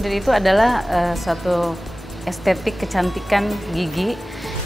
itu adalah uh, suatu estetik kecantikan gigi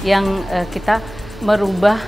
yang uh, kita merubah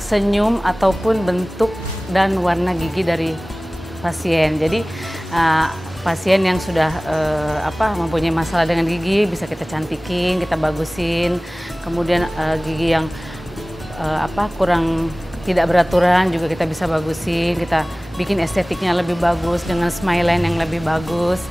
senyum ataupun bentuk dan warna gigi dari pasien. Jadi uh, pasien yang sudah uh, apa mempunyai masalah dengan gigi bisa kita cantikin, kita bagusin. Kemudian uh, gigi yang uh, apa kurang tidak beraturan juga kita bisa bagusin, kita bikin estetiknya lebih bagus dengan smile line yang lebih bagus,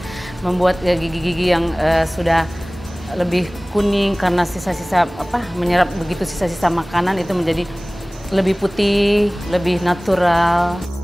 membuat gigi-gigi yang uh, sudah lebih kuning karena sisa-sisa apa menyerap begitu sisa-sisa makanan itu menjadi lebih putih, lebih natural.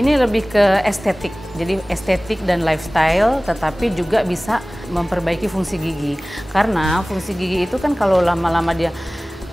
Ini lebih ke estetik, jadi estetik dan lifestyle, tetapi juga bisa memperbaiki fungsi gigi. Karena fungsi gigi itu kan kalau lama-lama dia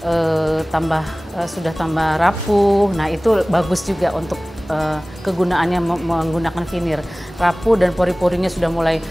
uh, tambah uh, sudah tambah rapuh, nah itu bagus juga untuk uh, kegunaannya menggunakan veneer. Rapuh dan pori-porinya sudah mulai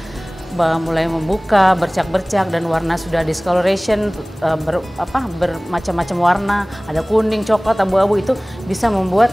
mulai membuka, bercak-bercak dan warna sudah discoloration ber, apa bermacam-macam warna, ada kuning, coklat, abu-abu itu bisa membuat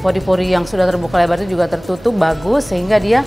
pori-pori uh, yang sudah terbuka lebar itu juga tertutup bagus sehingga dia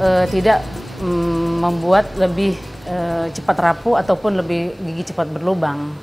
uh, tidak um, membuat lebih uh, cepat rapuh ataupun lebih gigi cepat berlubang.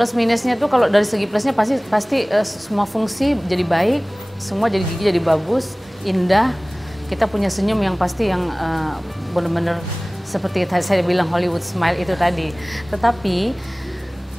Plus minusnya tuh kalau dari segi plusnya pasti pasti uh, semua fungsi jadi baik, semua jadi gigi jadi bagus, indah. Kita punya senyum yang pasti yang uh, benar-benar seperti saya bilang Hollywood smile itu tadi. Tetapi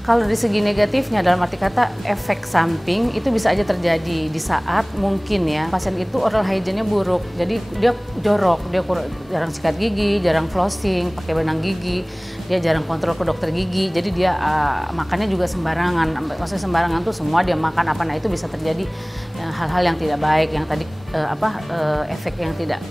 kalau dari segi negatifnya dalam arti kata efek samping itu bisa aja terjadi di saat mungkin ya pasien itu oral hygiene-nya buruk. Jadi dia jorok, dia jarang sikat gigi, jarang flossing, pakai benang gigi, dia jarang kontrol ke dokter gigi. Jadi dia uh, makannya juga sembarangan. Maksudnya sembarangan tuh semua dia makan apa nah itu bisa terjadi ya, hal-hal uh, yang tidak baik yang tadi uh, apa uh, efek yang tidak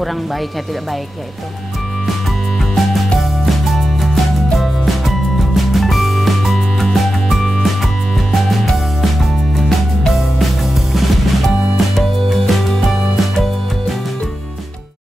kurang baiknya tidak baik yaitu.